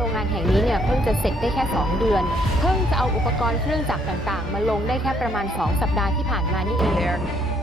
บอกว่าโรงงานแห่งนี้เนี่ยเพิ่งจะเสร็จได้แค่ 2 เดือน เพิ่งจะเอาอุปกรณ์เครื่องจักรต่างๆ มาลงได้แค่ประมาณ 2 สัปดาห์ที่ผ่านมานี่เอง there.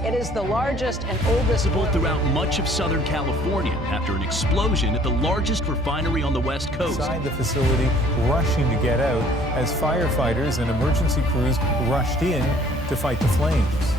It is the largest and oldest Visible oil throughout much of Southern California after an explosion at the largest refinery on the West Coast. inside the facility rushing to get out as firefighters and emergency crews rushed in to fight the flames.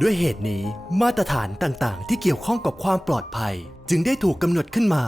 ด้วยเหตุนี้มาตรฐานต่างๆ ที่เกี่ยวข้องกับความปลอดภัย จึงได้ถูกกำหนดขึ้นมา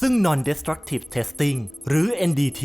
ซึ่ง non-destructive testing หรือ NDT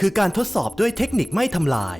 คือการทดสอบด้วยเทคนิคไม่ทำลาย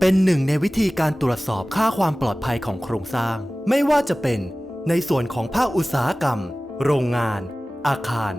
เป็นหนึ่งในวิธีการตรวจสอบค่าความปลอดภัยของโครงสร้าง ไม่ว่าจะเป็นในส่วนของภาคอุตสาหกรรม โรงงาน อาคาร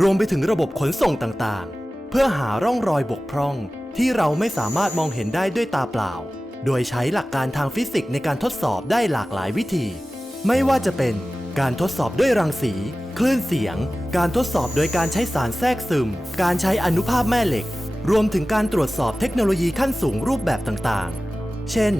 รวมไปถึงระบบขนส่งต่างๆ เพื่อหาร่องรอยบกพร่องที่เราไม่สามารถมองเห็นได้ด้วยตาเปล่า โดยใช้หลักการทางฟิสิกส์ในการทดสอบได้หลากหลายวิธี ไม่ว่าจะเป็นการทดสอบด้วยรังสี คลื่นเสียง การทดสอบโดยการใช้สารแทรกซึม การใช้อนุภาพแม่เหล็ก รวมถึงการตรวจสอบเทคโนโลยีขั้นสูงรูปแบบต่างๆ เช่น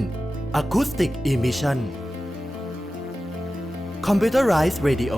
acoustic emission computerized radio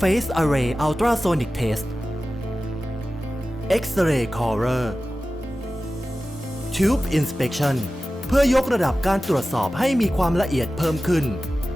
phase array ultrasonic test X-ray corer Tube Inspection เพื่อยกระดับการตรวจสอบให้มีความละเอียดเพิ่มขึ้น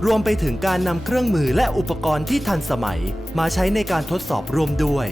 รวมไปถึงการนำเครื่องมือและอุปกรณ์ที่ทันสมัย มาใช้ในการทดสอบร่วมด้วย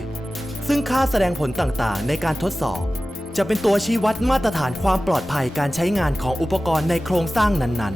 ซึ่งค่าแสดงผลต่างๆ ในการทดสอบ จะเป็นตัวชี้วัดมาตรฐานความปลอดภัยการใช้งานของอุปกรณ์ในโครงสร้างนั้น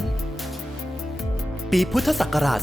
ๆ ปีพุทธศักราช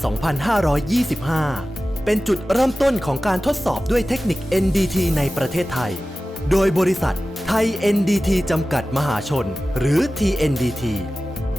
2525 เป็นจุดเริ่มต้นของการทดสอบด้วยเทคนิค NDT ในประเทศไทย โดยบริษัท ไทย NDT จำกัดมหาชน หรือ TNDT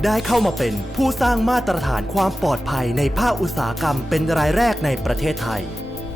ได้เข้ามาเป็นผู้สร้างมาตรฐานความปลอดภัยในภาคอุตสาหกรรมเป็นรายแรกในประเทศไทย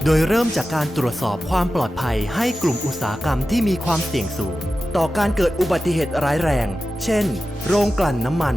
โดยเริ่มจากการตรวจสอบความปลอดภัยให้กลุ่มอุตสาหกรรมที่มีความเสี่ยงสูง ต่อการเกิดอุบัติเหตุร้ายแรง เช่น โรงกลั่นน้ำมัน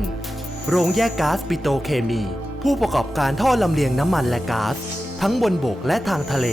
โรงแยกก๊าซปิโตรเคมี ผู้ประกอบการท่อลำเลียงน้ำมันและก๊าซทั้งบนบกและทางทะเล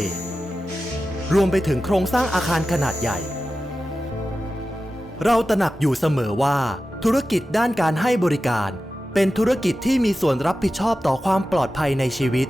รวมไปถึงโครงสร้างอาคารขนาดใหญ่ เราตระหนักอยู่เสมอว่า ธุรกิจด้านการให้บริการ เป็นธุรกิจที่มีส่วนรับผิดชอบต่อความปลอดภัยในชีวิต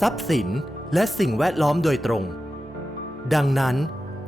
ทรัพย์สิน และสิ่งแวดล้อมโดยตรง ดังนั้น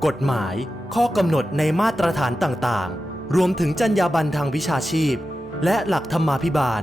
กฎหมาย ข้อกำหนดในมาตรฐานต่างๆ รวมถึงจรรยาบรรณทางวิชาชีพ และหลักธรรมาภิบาล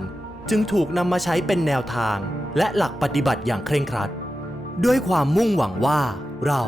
จึงถูกนำมาใช้เป็นแนวทาง และหลักปฏิบัติอย่างเคร่งครัด ด้วยความมุ่งหวังว่า เรา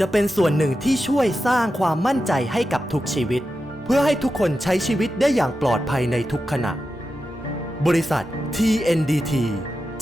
จะเป็นส่วนหนึ่งที่ช่วยสร้างความมั่นใจให้กับทุกชีวิต เพื่อให้ทุกคนใช้ชีวิตได้อย่างปลอดภัยในทุกขณะ บริษัท TNDT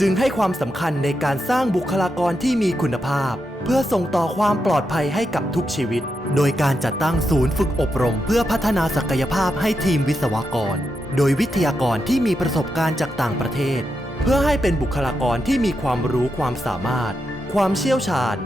จึงให้ความสำคัญในการสร้างบุคลากรที่มีคุณภาพ เพื่อส่งต่อความปลอดภัยให้กับทุกชีวิต โดยการจัดตั้งศูนย์ฝึกอบรม เพื่อพัฒนาศักยภาพให้ทีมวิศวกร โดยวิทยากรที่มีประสบการณ์จากต่างประเทศ เพื่อให้เป็นบุคลากรที่มีความรู้ความสามารถ ความเชี่ยวชาญ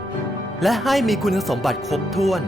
และให้มีคุณสมบัติครบถ้วน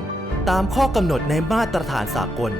ตามข้อกำหนดในมาตรฐานสากล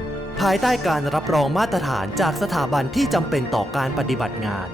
ภายใต้การรับรองมาตรฐานจากสถาบันที่จำเป็นต่อการปฏิบัติงาน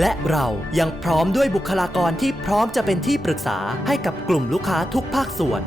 และเรายังพร้อมด้วยบุคลากรที่พร้อมจะเป็นที่ปรึกษาให้กับกลุ่มลูกค้าทุกภาคส่วน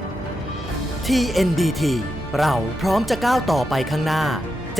TNDT เราพร้อมจะก้าวต่อไปข้างหน้า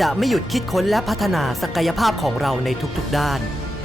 จะไม่หยุดคิดค้นและพัฒนาศักยภาพของเราในทุกๆด้าน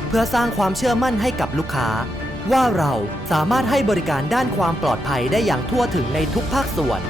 เพื่อสร้างความเชื่อมั่นให้กับลูกค้า ว่าเราสามารถให้บริการด้านความปลอดภัยได้อย่างทั่วถึงในทุกภาคส่วน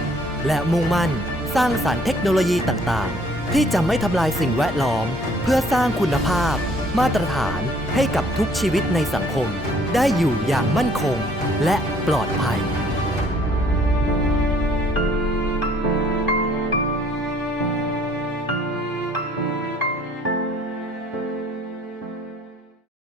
และมุ่งมั่น สร้างสรรค์เทคโนโลยีต่างๆ ที่จะไม่ทำลายสิ่งแวดล้อม เพื่อสร้างคุณภาพ มาตรฐานให้กับทุกชีวิตในสังคม ได้อยู่อย่างมั่นคงและปลอดภัย